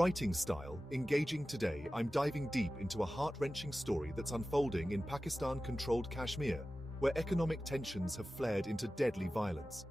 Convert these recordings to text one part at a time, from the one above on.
Writing style, engaging today, I'm diving deep into a heart-wrenching story that's unfolding in Pakistan-controlled Kashmir, where economic tensions have flared into deadly violence.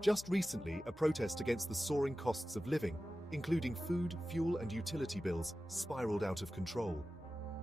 Just recently, a protest against the soaring costs of living, including food, fuel and utility bills, spiraled out of control.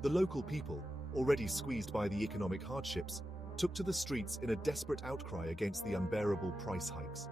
The local people, already squeezed by the economic hardships, took to the streets in a desperate outcry against the unbearable price hikes.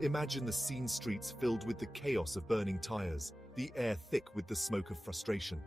Imagine the scene streets filled with the chaos of burning tires, the air thick with the smoke of frustration.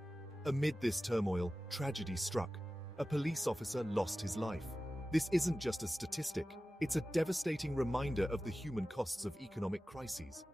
Amid this turmoil, tragedy struck. A police officer lost his life. This isn't just a statistic, it's a devastating reminder of the human costs of economic crises.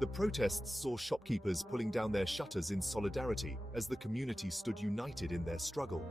The protests saw shopkeepers pulling down their shutters in solidarity as the community stood united in their struggle.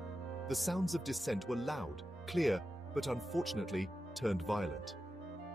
The sounds of dissent were loud, clear, but unfortunately turned violent.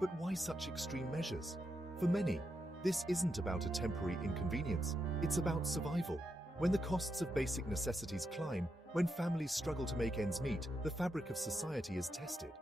But why such extreme measures? For many, this isn't about a temporary inconvenience, it's about survival. When the costs of basic necessities climb, when families struggle to make ends meet, the fabric of society is tested.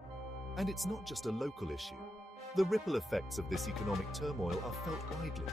And it's not just a local issue. The ripple effects of this economic turmoil are felt widely.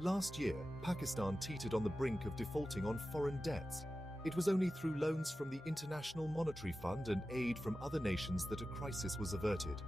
Last year, Pakistan teetered on the brink of defaulting on foreign debts. It was only through loans from the International Monetary Fund and aid from other nations that a crisis was averted.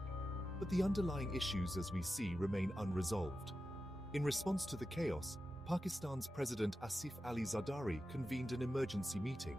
But the underlying issues, as we see, remain unresolved. In response to the chaos, Pakistan's President Asif Ali Zardari convened an emergency meeting.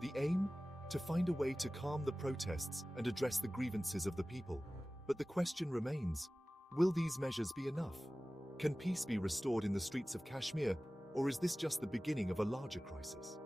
The aim? To find a way to calm the protests and address the grievances of the people. But the question remains, will these measures be enough? Can peace be restored in the streets of Kashmir, or is this just the beginning of a larger crisis?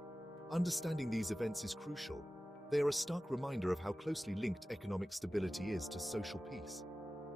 Understanding these events is crucial. They are a stark reminder of how closely linked economic stability is to social peace.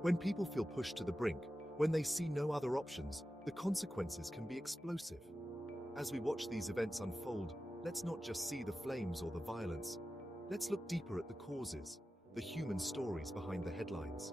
When people feel pushed to the brink, when they see no other options, the consequences can be explosive. As we watch these events unfold, let's not just see the flames or the violence. Let's look deeper at the causes, the human stories behind the headlines.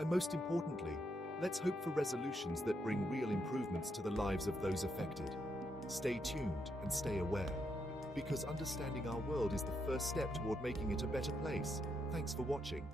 And most importantly, let's hope for resolutions that bring real improvements to the lives of those affected. Stay tuned and stay aware, because understanding our world is the first step toward making it a better place. Thanks for watching.